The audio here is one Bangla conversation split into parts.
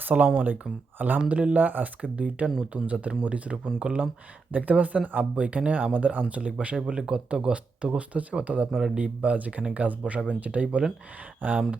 আসসালামু আলাইকুম। আলহামদুলিল্লাহ, আজকে দুইটা নতুন জাতের মরিচ রোপণ করলাম। দেখতে পাচ্ছেন, আব্বু এখানে আমাদের আঞ্চলিক ভাষায় বলে গত্ত গস্ত গস্তেছে অর্থাৎ আপনারা ডিপ বা যেখানে গাছ বসাবেন যেটাই বলেন।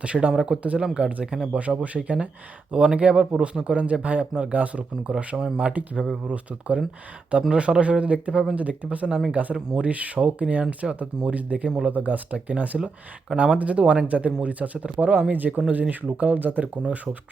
তো সেটা আমরা করতেছিলাম, গাছ যেখানে বসাবো সেইখানে। তো অনেকে আবার প্রশ্ন করেন যে, ভাই, আপনার গাছ রোপণ করার সময় মাটি কীভাবে প্রস্তুত করেন? তো আপনারা সরাসরি দেখতে পাবেন যে, দেখতে পাচ্ছেন, আমি গাছের মরিচ সহ কিনে আনছি, অর্থাৎ মরিচ দেখে মূলত গাছটা কেনা ছিল। কারণ আমাদের যেহেতু অনেক জাতের মরিচ আছে, তারপরেও আমি যে কোনো জিনিস, লোকাল জাতের কোনো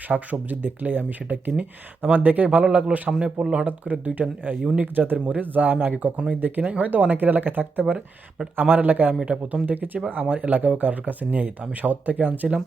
শাক সবজি দেখলেই আমি সেটা কিনি। আমার দেখেই ভালো লাগল, সামনে পড়ল হঠাৎ করে দুইটা ইউনিক জাতের মরিচ, যা আমি আগে কখনোই দেখি নাই। হয়তো অনেকের এলাকায় থাকতে পারে বাট আমার এলাকায় আমি এটা প্রথম দেখেছি বা আমার এলাকায়ও কারোর কাছে নেই। তো আমি শহর থেকে আনছিলাম।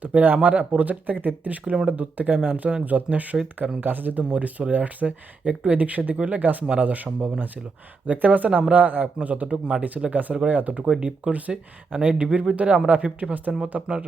তো প্রায় আমার প্রজেক্ট থেকে তেত্রিশ কিলোমিটার দূর থেকে আমি আনছি অনেক যত্নের সহিত, কারণ গাছে যেহেতু মরিচ চলে আসছে, একটু এদিক সেদিক হইলে গাছ মারা যাওয়ার সম্ভাবনা ছিল। দেখতে পাচ্ছেন আমরা আপনার যতটুকু মাটি ছিল গাছের গোড়ায়, এতটুকুই ডিপ করছি। আর এই ডিপির ভিতরে আমরা ফিফটি পার্সেন্ট মতো আপনার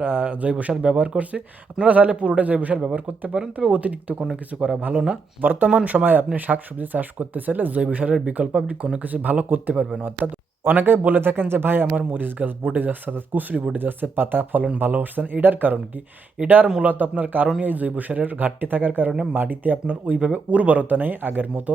জৈব সার ব্যবহার করছি। আপনারা চাইলে পুরোটা জৈব সার ব্যবহার করতে পারেন। তবে অতিরিক্ত কোনো কিছু করা ভালো না। বর্তমান সময়ে আপনি শাকসবজি চাষ করতে চাইলে জৈব সারের বিকল্প আপনি কোনো কিছু ভালো করতে পারবেন, অর্থাৎ অনেকেই বলে থাকেন যে, ভাই, আমার মরিচ গাছ বটে যাচ্ছে, অর্থাৎ কুচড়ি বটে যাচ্ছে, পাতা, ফলন ভালো হচ্ছে এটার কারণ কি? এটার মূলত আপনার কারণই এই জৈব সারের ঘাটতি থাকার কারণে মাটিতে আপনার ওইভাবে উর্বরতা নেই আগের মতো।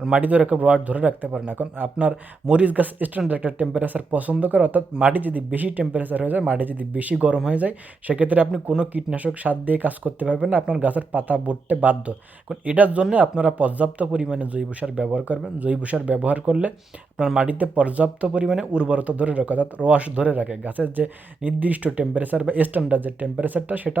মাটিতে এরকম রড ধরে রাখতে পারে না এখন আপনার মরিচ গাছ স্ট্যান্ডার্ড একটা টেম্পারেচার পছন্দ করে, অর্থাৎ মাটি যদি বেশি টেম্পারেচার হয়ে যায়, মাটি যদি বেশি গরম হয়ে যায়, সেক্ষেত্রে আপনি কোনো কীটনাশক সার দিয়ে কাজ করতে পারবেন না, আপনার গাছের পাতা বটতে বাধ্য। কারণ এটার জন্য আপনারা পর্যাপ্ত পরিমাণে জৈব সার ব্যবহার করবেন। জৈব সার ব্যবহার করলে আপনার মাটিতে পর্যাপ্ত পরিমাণে উর্বরতা ধরে রাখে, অর্থাৎ রস ধরে রাখে। গাছের যে নির্দিষ্ট টেম্পারেচার বা স্ট্যান্ডার্ড যে টেম্পারেচারটা সেটা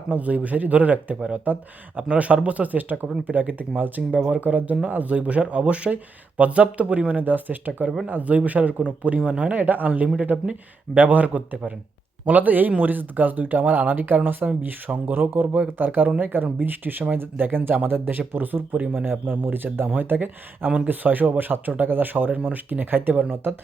আপনার জৈব সারই ধরে রাখতে পারে। অর্থাৎ আপনারা সর্বোচ্চ চেষ্টা করবেন প্রাকৃতিক মালচিং ব্যবহার করার জন্য, আর জৈব সার অবশ্যই পর্যাপ্ত পরিমাণে দেওয়ার চেষ্টা করবেন। আর জৈব সারের কোনো পরিমাণ হয় না, এটা আনলিমিটেড আপনি ব্যবহার করতে পারেন। মূলত এই মরিচ গাছ দুইটা আমার আনারই কারণ হচ্ছে আমি বীজ সংগ্রহ করব তার কারণে কারণ বৃষ্টির সময় দেখেন যে আমাদের দেশে প্রচুর পরিমাণে আপনার মরিচের দাম হয়ে থাকে, এমনকি ছয়শো বা সাতশো টাকা যা শহরের মানুষ কিনে খাইতে পারেন, অর্থাৎ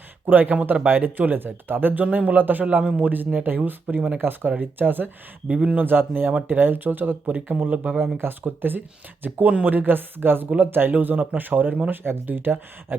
ক্রয় ক্ষমতার বাইরে চলে যায়। তো তাদের জন্যই মূলত আসলে আমি মরিচ নিয়ে একটা হিউজ পরিমাণে কাজ করার ইচ্ছা আছে। বিভিন্ন জাত নিয়ে আমার ট্রায়াল চলছে, অর্থাৎ পরীক্ষামূলকভাবে আমি কাজ করতেছি যে কোন মরিচ গাছ, গাছগুলো চাইলেও যেন আপনার শহরের মানুষ এক, দুইটা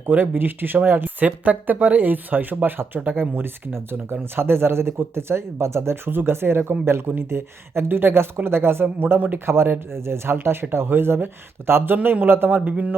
করে বৃষ্টির সময় সেফ থাকতে পারে এই ছয়শো বা সাতশো টাকায় মরিচ কেনার জন্য। কারণ ছাদে যারা যদি করতে চায় বা যাদের সুযোগ আছে এরকম ব্যালকনিতে এক দুইটা গাছ করলে দেখা যাচ্ছে মোটামুটি খাবারের যে ঝালটা সেটা হয়ে যাবে। তো তার জন্যই মূলত আমার বিভিন্ন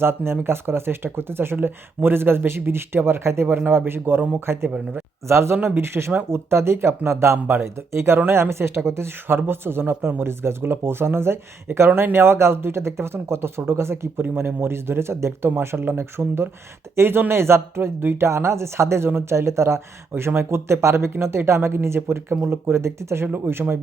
জাত নিয়ে আমি কাজ করার চেষ্টা করতেছি। আসলে মরিচ গাছ বেশি বৃষ্টি আবার খাইতে পারে না বা বেশি গরমও খাইতে পারে না। যার জন্য বৃষ্টির সময় অত্যাধিক আপনার দাম বাড়ে। তো এই কারণে আমি চেষ্টা করতেছি সর্বোচ্চ যেন আপনার মরিচ গাছগুলো পৌঁছানো যায়। এই কারণে নেওয়া গাছ দুইটা দেখতে পাচ্ছেন কত ছোটো গাছে কি পরিমাণে মরিচ ধরেছে, দেখতেও মাসাল্লাহ অনেক সুন্দর। তো এই জন্য এই জাত দুইটা আনা যে ছাদের জন্য চাইলে তারা ওই সময় করতে পারবে কিনা তো এটা আমাকে নিজে পরীক্ষামূলক করে দেখতে চাই আসলে ওই সময়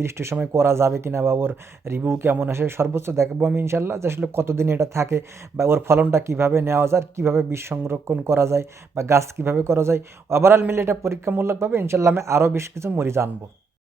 বৃষ্টির সময় করা যাবে কিনা বা ওর রিভিউ কেমন আসে, সর্বোচ্চ দেখাবো আমি ইনশাল্লাহ যে আসলে কতদিন এটা থাকে বা ওর ফলনটা কীভাবে নেওয়া যায়, কীভাবে বীজ সংরক্ষণ করা যায় বা গাছ কীভাবে করা যায়। ওভারঅল মিলে এটা পরীক্ষামূলকভাবে ইনশাল্লাহ আমি আরও বেশ কিছু মরিচ আনব।